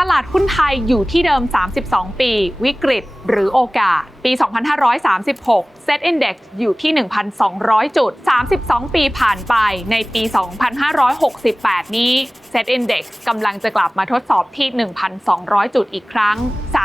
ตลาดหุ้นไทยอยู่ที่เดิม 32 ปี วิกฤต หรือโอกาส ปี 2536 Set Index อยู่ที่ 1,200 จุด 32 ปีผ่านไปในปี 2568 นี้ Set Index กำลังจะกลับมาทดสอบที่ 1,200 จุดอีกครั้ง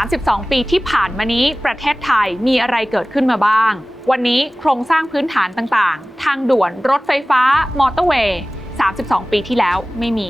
32 ปีที่ผ่านมานี้ประเทศไทยมีอะไรเกิดขึ้นมาบ้าง วันนี้โครงสร้างพื้นฐานต่างๆ ทางด่วนรถไฟฟ้ามอเตอร์เวย์ 32 ปีที่แล้วไม่มี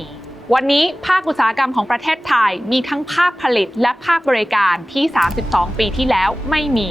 วันนี้ภาคอุตสาหกรรมของประเทศไทยมีทั้งภาคผลิตและภาคบริการที่ 32 ปีที่แล้วไม่มี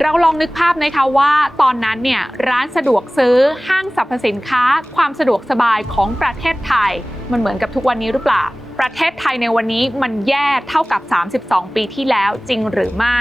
เราลองนึกภาพนะคะว่าตอนนั้นเนี่ยร้านสะดวกซื้อห้างสรรพสินค้า ความสะดวกสบายของประเทศไทย มันเหมือนกับทุกวันนี้หรือเปล่า ประเทศไทยในวันนี้มันแย่เท่ากับ 32 ปีที่แล้วจริงหรือไม่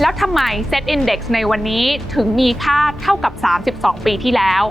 แล้วทำไม Set Index ในวันนี้ถึงมีค่าเท่ากับ 32 ปีที่แล้ว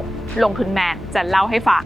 ลงทุนแมนจะเล่าให้ฟัง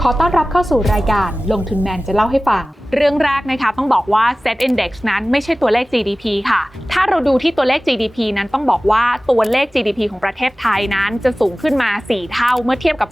ขอต้อนรับเข้าสู่รายการลงทุนแมนจะเล่าให้ฟัง เรื่องแรกนะคะต้องบอกว่า Set Index นั้นไม่ใช่ตัวเลข GDP ค่ะ ถ้าเราดูที่ตัวเลข GDP นั้นต้องบอกว่าตัวเลข GDP ของประเทศไทยนั้นจะสูงขึ้นมา 4 เท่าเมื่อเทียบกับ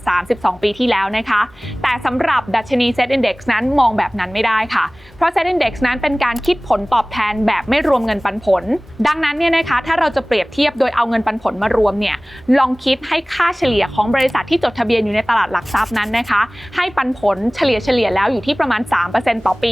32 ปีที่แล้วนะคะ แต่สำหรับดัชนี Set Index นั้นมองแบบนั้นไม่ได้ค่ะ เพราะ Set Index นั้นเป็นการคิดผลตอบแทนแบบไม่รวมเงินปันผล ดังนั้นเนี่ยนะคะถ้าเราจะเปรียบเทียบโดยเอาเงินปันผลมารวมเนี่ยลองคิดให้ค่าเฉลี่ยของบริษัทที่จดทะเบียนอยู่ในตลาดหลักทรัพย์นั้นนะคะ ให้ปันผลเฉลี่ยเฉลี่ยแล้วอยู่ที่ประมาณ 3%ต่อปี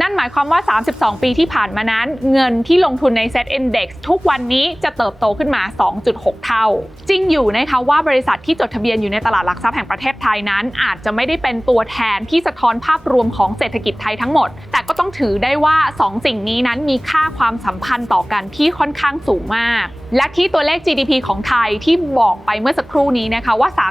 นั่นหมายความว่า 32 ปีที่ผ่านมานั้น เงินที่ลงทุนใน Set Index ทุกวันนี้จะเติบโตขึ้นมา 2.6 เท่า จริงอยู่นะคะว่าบริษัทที่จดทะเบียนอยู่ในตลาดหลักทรัพย์แห่งประเทศไทยนั้น อาจจะไม่ได้เป็นตัวแทนที่สะท้อนภาพรวมของเศรษฐกิจไทยทั้งหมด แต่ก็ต้องถือได้ว่า 2 สิ่งนี้นั้นมีค่าความสัมพันธ์ต่อกันที่ค่อนข้างสูงมาก และที่ตัวเลข GDP ของไทยที่บอกไปเมื่อสักครู่นี้นะคะว่า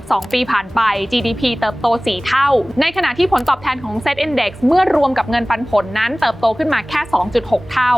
32 ปีผ่านไป GDP เติบโต 4 เท่า ในขณะที่ผลตอบแทนของ Set Index เมื่อรวมกับเงินปันผลนั้นเติบโตขึ้นมาแค่ 2.6 เท่า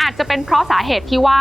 อาจจะเป็นเพราะสาเหตุที่ว่า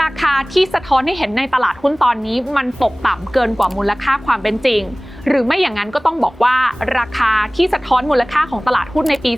ราคาที่สะท้อนให้เห็นในตลาดหุ้นตอนนี้มันตกต่ำเกินกว่ามูลค่าความเป็นจริง หรือไม่อย่างนั้นก็ต้องบอกว่าราคาที่สะท้อนมูลค่าของตลาดหุ้นในปี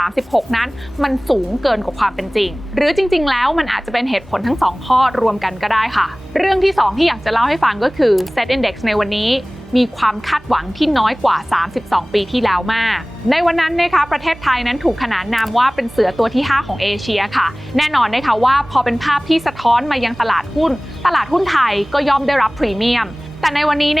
2536 นั้น มันสูงเกินกว่าความเป็นจริง หรือจริง ๆ แล้วมันอาจจะเป็นเหตุผลทั้ง 2 ข้อรวมกันก็ได้ค่ะ เรื่องที่ 2 ที่อยากจะเล่าให้ฟังก็คือ Set Index ในวันนี้มีความคาดหวังที่น้อยกว่า 32 ปีที่แล้วมาก ในวันนั้นนะคะ ประเทศไทยนั้นถูกขนานนามว่าเป็นเสือตัวที่ 5 ของเอเชียค่ะ แน่นอนนะคะว่าพอเป็นภาพที่สะท้อนมายังตลาดหุ้น ตลาดหุ้นไทยก็ย่อมได้รับพรีเมียม แต่ในวันนี้น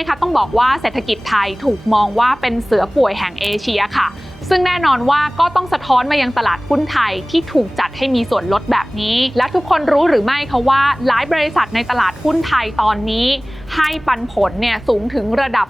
ะคะต้องบอกว่าเศรษฐกิจไทยถูกมองว่าเป็นเสือป่วยแห่งเอเชียค่ะ ซึ่งแน่นอนว่าก็ต้องสะท้อนมายังตลาดหุ้นไทยที่ถูกจัดให้มีส่วนลดแบบนี้ และทุกคนรู้หรือไม่คะว่าหลายบริษัทในตลาดหุ้นไทยตอนนี้ ให้ปันผลเนี่ยสูงถึงระดับ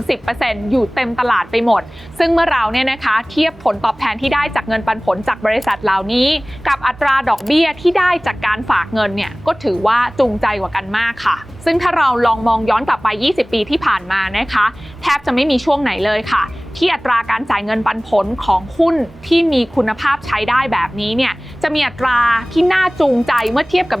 5-10%อยู่เต็มตลาดไปหมด ซึ่งเมื่อเราเนี่ยนะคะเทียบผลตอบแทนที่ได้จากเงินปันผลจากบริษัทเหล่านี้ กับอัตราดอกเบี้ยที่ได้จากการฝากเงินเนี่ยก็ถือว่าจูงใจกว่ากันมากค่ะ ซึ่งถ้าเราลองมองย้อนกลับไป 20 ปีที่ผ่านมานะคะ แทบจะไม่มีช่วงไหนเลยค่ะ ที่อัตราการจ่ายเงินปันผลของหุ้นที่มีคุณภาพใช้ได้แบบนี้เนี่ยจะมีอัตราที่น่าจูงใจเมื่อเทียบกับ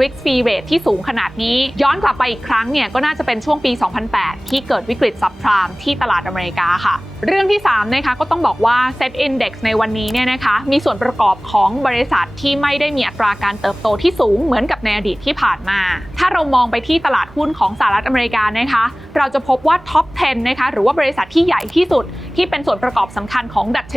risk free rate ที่สูงขนาดนี้ ย้อนกลับไปอีกครั้งเนี่ยก็น่าจะเป็นช่วงปี 2008 ที่เกิดวิกฤตซับพรามที่ตลาดอเมริกาค่ะ เรื่องที่ 3 นะคะก็ต้องบอกว่า Set Index ในวันนี้เนี่ยนะคะมีส่วนประกอบของบริษัทที่ไม่ได้มีอัตราการเติบโตที่สูงเหมือนกับในอดีตที่ผ่านมาถ้าเรามองไปที่ตลาดหุ้นของสหรัฐอเมริกานะคะเราจะพบว่าท็อป 10 นะคะหรือว่าบริษัทที่ใหญ่ที่สุด ที่เป็นส่วนประกอบสำคัญของดัช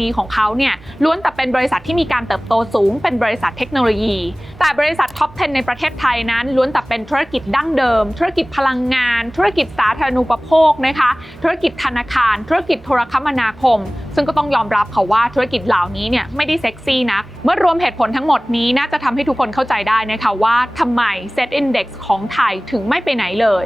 นีของเขาเนี่ยล้วนแต่เป็นบริษัทที่มีการเติบโตสูง เป็นบริษัทเทคโนโลยี แต่บริษัทท็อป 10 ในประเทศไทยนั้นล้วนแต่เป็นธุรกิจดั้งเดิม ธุรกิจพลังงาน ธุรกิจสาธารณูปโภคนะคะธุรกิจธนาคาร ธุรกิจโทรคมนาคม ซึ่งก็ต้องยอมรับค่ะว่าธุรกิจเหล่านี้เนี่ยไม่ได้เซ็กซี่นักเมื่อรวมเหตุผลทั้งหมดนี้น่าจะทำให้ทุกคนเข้าใจได้นะคะว่าทำไม Set Index ของไทยถึงไม่ไปไหนเลย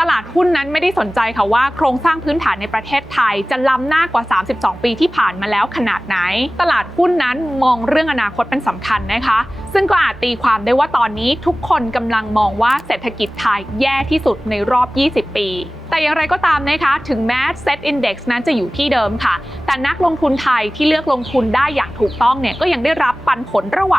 ตลาดหุ้นนั้นไม่ได้สนใจค่ะว่าโครงสร้างพื้นฐานในประเทศไทย จะล้ำหน้ากว่า 32 ปีที่ผ่านมาแล้วขนาดไหน ตลาดหุ้นนั้นมองเรื่องอนาคตเป็นสำคัญนะคะ ซึ่งก็อาจตีความได้ว่าตอนนี้ทุกคนกำลังมองว่าเศรษฐกิจไทยแย่ที่สุดในรอบ 20 ปีแต่อย่างไรก็ตามนะคะ ถึงแม้ Set Index นั้นจะอยู่ที่เดิมค่ะ แต่นักลงทุนไทยที่เลือกลงทุนได้อย่างถูกต้องเนี่ยก็ยังได้รับปันผลระหว่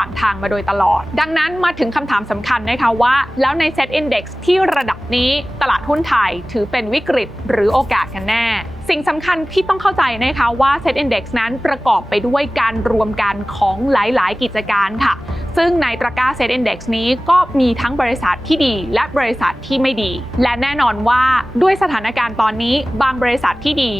างทางมาโดยตลอด ดังนั้นมาถึงคำถามสำคัญนะคะว่า แล้วใน Set Index ที่ระดับนี้ตลาดหุ้นไทย ถือเป็นวิกฤตหรือโอกาสกันแน่ สิ่งสำคัญที่ต้องเข้าใจนะคะว่า Set Index นั้นประกอบไปด้วยการรวมกันของหลาย ๆ กิจการค่ะ ซึ่งในตะกร้า Set Index นี้ก็มีทั้งบริษัทที่ดีและบริษัทที่ไม่ดี และแน่นอนว่าด้วยสถานการณ์ตอนนี้บางบริษัทที่ดี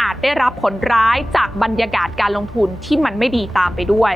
อาจได้รับผลร้ายจากบรรยากาศการลงทุนที่มันไม่ดีตามไปด้วย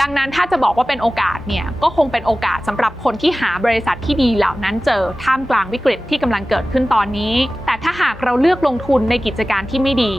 ดังนั้นถ้าจะบอกว่าเป็นโอกาสเนี่ยก็คงเป็นโอกาสสำหรับคนที่หาบริษัทที่ดีเหล่านั้นเจอท่ามกลางวิกฤตที่กำลังเกิดขึ้นตอนนี้ แต่ถ้าหากเราเลือกลงทุนในกิจการที่ไม่ดี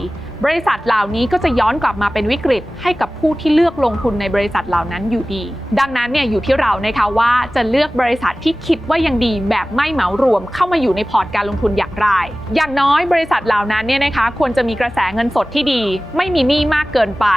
บริษัทเหล่านี้ก็จะย้อนกลับมาเป็นวิกฤตให้กับผู้ที่เลือกลงทุนในบริษัทเหล่านั้นอยู่ดี ดังนั้นเนี่ยอยู่ที่เรานะคะว่าจะเลือกบริษัทที่คิดว่ายังดีแบบไม่เหมารวมเข้ามาอยู่ในพอร์ตการลงทุนอย่างไร อย่างน้อยบริษัทเหล่านั้นเนี่ยนะคะควรจะมีกระแสเงินสดที่ดี ไม่มีหนี้มากเกินไป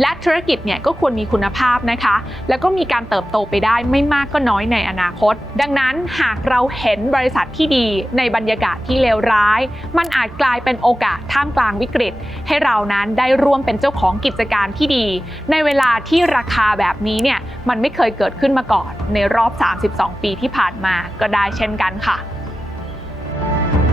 และธุรกิจเนี่ยก็ควรมีคุณภาพนะคะ แล้วก็มีการเติบโตไปได้ไม่มากก็น้อยในอนาคต ดังนั้นหากเราเห็นบริษัทที่ดีในบรรยากาศที่เลวร้าย มันอาจกลายเป็นโอกาสท่ามกลางวิกฤตให้เรานั้นได้ร่วมเป็นเจ้าของกิจการที่ดี ในเวลาที่ราคาแบบนี้เนี่ยมันไม่เคยเกิดขึ้นมาก่อนในรอบ 32 ปีที่ผ่านมาก็ได้เช่นกันค่ะ